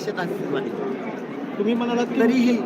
निषेध अस्तित्वात. तुम्ही म्हणालात तरीही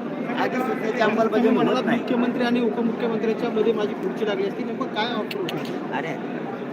अंमलबजावणी होत नाही. मुख्यमंत्री आणि उपमुख्यमंत्र्यांच्या मध्ये माझी खुर्ची लागली असती नेमकं काय? अरे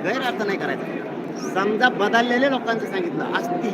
गैरअर्थ नाही करायचा. समजा बदललेल्या लोकांचं सांगितलं असती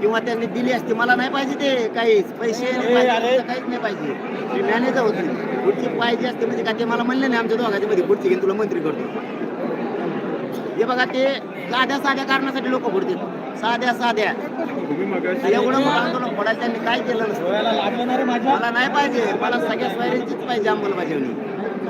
किंवा त्यांनी दिली असती मला नाही पाहिजे ते काहीच. पैसे काहीच नाही पाहिजे. मी मॅनेजर होती. खुर्ची पाहिजे असते म्हणजे का ते मला म्हणले नाही आमच्या दोघांच्या मध्ये खुर्ची घेऊन तुला मंत्री करतो. हे बघा ते साध्या साध्या कारणासाठी लोक फोडतील साध्या साध्या. तुम्ही एवढं मोठं आंदोलन फोडायला त्यांनी काय केलं नसतं? मला नाही पाहिजे. मला सगळ्या स्वायरीचीच पाहिजे अंमलबजावणी.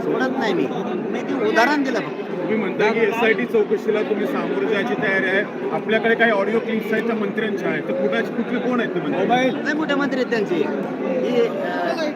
सोडत नाही मी. मी ते उदाहरण दिलं फक्त. तुम्ही म्हणता की एसआयटी चौकशीला तुम्ही सामोरं जायची तयारी आहे. आपल्याकडे काही ऑडिओ क्लिप्स आहेत त्या मंत्र्यांच्या आहेत. तर कुणाचे कुठले कोण आहेत ते मंत्री? लय मोठे मंत्री आहेत त्यांचे. हे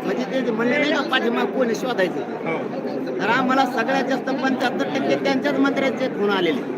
म्हणजे ते जे म्हणले नाही का पाठीमाग कोण शोधायचं? हो. तर आम्हाला सगळ्यात जास्त पंच्याहत्तर टक्के त्यांच्याच मंत्र्यांचे फोन आलेले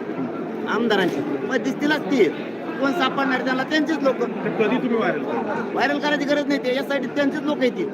आमदारांचे. मग दिसतीलच ती. कोण सापडणार त्यांना त्यांचेच लोक. कधी तुम्ही व्हायरल व्हायरल करायची गरज नाही ते यासाठी त्यांचेच लोक येतील.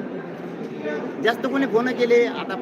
जास्त कोणी फोन केले आता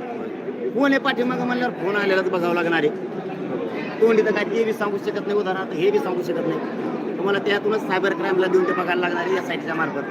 फोन आहे पाठीमागं म्हणल्यावर फोन आलेलाच बघावं लागणार आहे. तोंडी तर काय ते बी सांगू शकत नाही उदाहरणार्थ हे बी सांगू शकत नाही. तुम्हाला त्यातूनच सायबर क्राईमला देऊन ते बघायला लागणार आहे या साईटच्या मार्फत.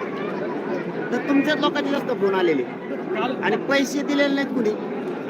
तर तुमच्याच लोकांचे जास्त फोन आलेले. आणि पैसे दिलेले नाहीत कुणी.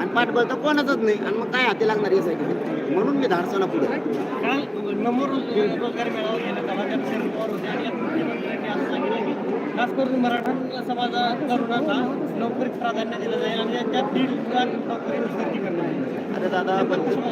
आणि पाठबळ तर कोणाचंच नाही. आणि मग काय हाती लागणार यासाठी म्हणून मी धाडसना पुढे काल नमोर रोजगार मेळावा घेण्यात आला त्यात शरद पवार होते आणि यात मुख्यमंत्र्यांनी असं सांगितलं की खास करून मराठा समाजा तरुणांना नोकरीत प्राधान्य दिलं जाईल आणि त्यात दीड लाख नोकरी भरती करण्यात येईल. अरे दादा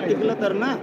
टिकलं तर ना?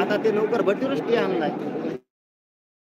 आता ते नोकर भट्टीवरच टी आणलाय.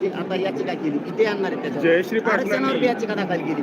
आता याचिका केली किती आणणार आहे त्याच्यावर? आरक्षणावर याचिका दाखल केली.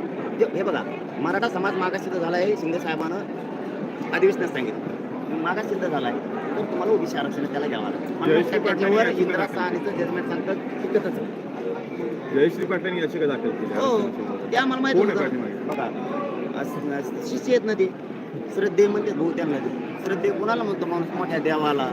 हे बघा मराठा समाज मागासिद्ध झाला आहे शिंदे साहेबानं अधिवेशनात सांगितलं. मागासिद्ध झाला आहे. तर तुम्हाला ओबीसी आरक्षण आहे, त्याला घ्यावं लागेल. इंदिरा सहानीचं जजमेंट टिकतच आहे. जयश्री पाटलांनी याचिका दाखल केली? हो. ते आम्हाला माहिती कोण आहे होतं पाठीमागे? बघा. अस- शिष्य आहेत ना ते. श्रद्धे म्हणते भाऊ त्यांना ते. श्रद्धे कोणाला म्हणतो माणूस? मोठ्या देवाला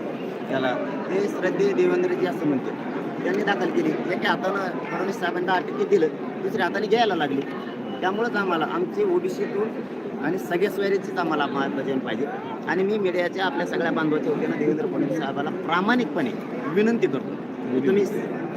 त्याला. ते श्रद्धे देवेंद्रजी असं म्हणते. त्यांनी दाखल केली. एका हातानं फडणवीस साहेबांना टक्के दिलं. दुसऱ्या हाताने घ्यायला लागली. त्यामुळेच आम्हाला आमचे ओबीसीतून आणि सगळ्या सोयरीचीच आम्हाला मार्गदर्शन पाहिजे. आणि मी मीडियाच्या आपल्या सगळ्या बांधवाच्या वतीनं देवेंद्र फडणवीस साहेबाला प्रामाणिकपणे विनंती करतो. की तुम्ही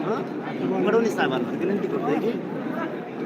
हं? फडणवीस साहेबांना. विनंती करतोय की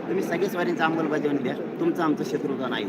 तुम्ही सगळे स्वारींचं अंमलबजावणी द्या. तुमचं आमचं शत्रुता नाही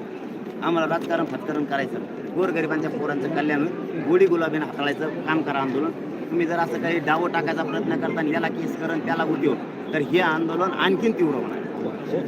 आम्हाला राजकारण फटकरण करायचं. गोरगरिबांच्या पोरांचं कल्याण गोडी गुलाबीनं हाताळायचं. काम करा आंदोलन. तुम्ही जर असं काही डावं टाकायचा प्रयत्न करता आणि याला केस करण त्याला उद्योग तर हे आंदोलन आणखीन तीव्र होणार.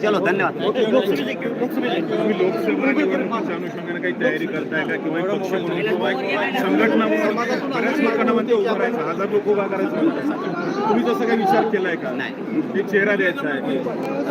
चलो धन्यवाद. अनुषंगाने काही तयारी करताय का? किंवा एक पक्ष म्हणून किंवा एक संघटना म्हणून बऱ्याच लोकांना म्हणते उभं राहायचं हजार लोक उभा करायचं. तुम्ही तसं काही विचार केलाय का? नाही. एक चेहरा द्यायचा आहे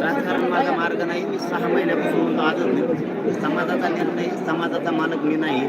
राजकारण माझा मार्ग नाही मी सहा महिन्यापासून आजच नाही. समाजाचा निर्णय समाजाचा मालक मी नाही.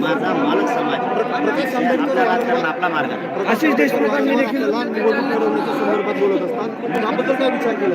माझा मालक समाज आपला राजकारण आपला मार्ग आहे. आशिष देशमुखांनी देखील निवडणूक लढवण्याच्या संदर्भात बोलत असतात. त्याबद्दल काय विचार केला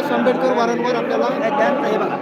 प्रकाश आंबेडकर वारंवार आपल्याला त्यांचं हे बघा.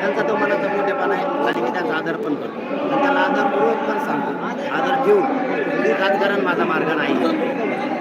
त्यांचा तो मनाचा मोठेपणा आहे. आणि मी त्यांचा आदर पण करतो. त्याला आदर पूर्वक पण सांगतो. आदर घेऊन मी राजकारण माझा मार्ग नाही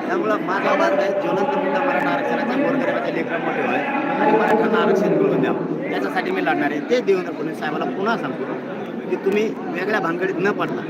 त्यामुळं माझा मार्ग आहे ज्वलंत मुद्दा मराठा आरक्षणाचा गोरगरिबाच्या लेकरा मोठे आहे आणि मराठ्यांना आरक्षण मिळून द्यावं. त्याच्यासाठी मी लढणार आहे. ते देवेंद्र फडणवीस साहेबाला पुन्हा सांगतो की तुम्ही वेगळ्या भानगडीत न पडता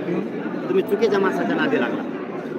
तुम्ही चुकीच्या माणसाच्या नादी लागला.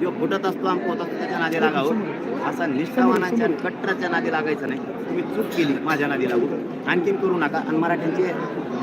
जो फुटत असतो आमकवत असतो त्याच्या नादी लागावं. असा निष्ठावानाच्या कट्टराच्या नादी लागायचं नाही. तुम्ही चूक केली माझ्या नादी लागून आणखीन करू नका. आणि मराठ्यांचे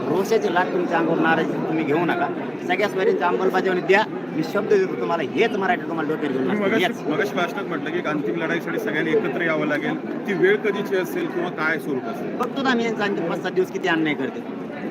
रोषाचे लाट तुमच्या अंगावर नाराज तुम्ही घेऊ नका. सगळ्या स्वैरींची अंमलबजावणी द्या. मी शब्द देतो तुम्हाला हेच मराठी तुम्हाला डोक्यात घेऊन. मगाशी भाषणात म्हटलं की अंतिम लढाईसाठी सगळ्यांनी एकत्र यावं लागेल. ती वेळ कधीची असेल किंवा काय स्वरूप असेल? बघतो ना आम्ही यांचा आणखी पाच सात दिवस किती अन्याय करते?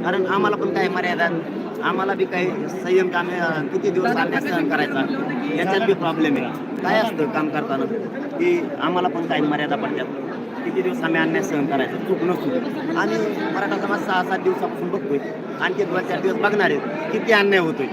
कारण आम्हाला पण काही मर्यादा आम्हाला बी काही संयम आम्ही अं, किती दिवस अन्याय सहन करायचा? याच्यात बी प्रॉब्लेम आहे. काय असतं काम करताना? की आम्हाला पण काही मर्यादा पडतात. किती दिवस आम्ही अन्याय सहन करायचा? चूक नसतो आणि मराठा समाज सहा सात दिवसापासून बघतोय. आणखी दोन चार दिवस बघणार आहेत किती अन्याय होतोय?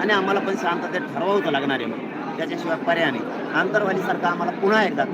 आणि आम्हाला पण शांततेत ठरवावं लागणार आहे मग. त्याच्याशिवाय पर्याय नाही. आंतरवालीसारखं आम्हाला पुन्हा एकदा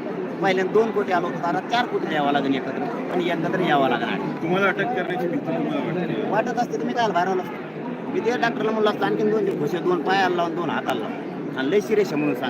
पहिल्यांदा दोन कोटी आलो होतो आता चार कोटी यावं लागेल एकत्र. आणि एकत्र यावं लागणार तुम्हाला अटक करण्याची वाटते? असते तुम्ही काय बाहेर आलो मी ते डॉक्टरला म्हणलं असतं आणखीन दोन घुसे दोन पायाला लावून दोन हाताला लावून. आणि लय शिरेश म्हणून सांग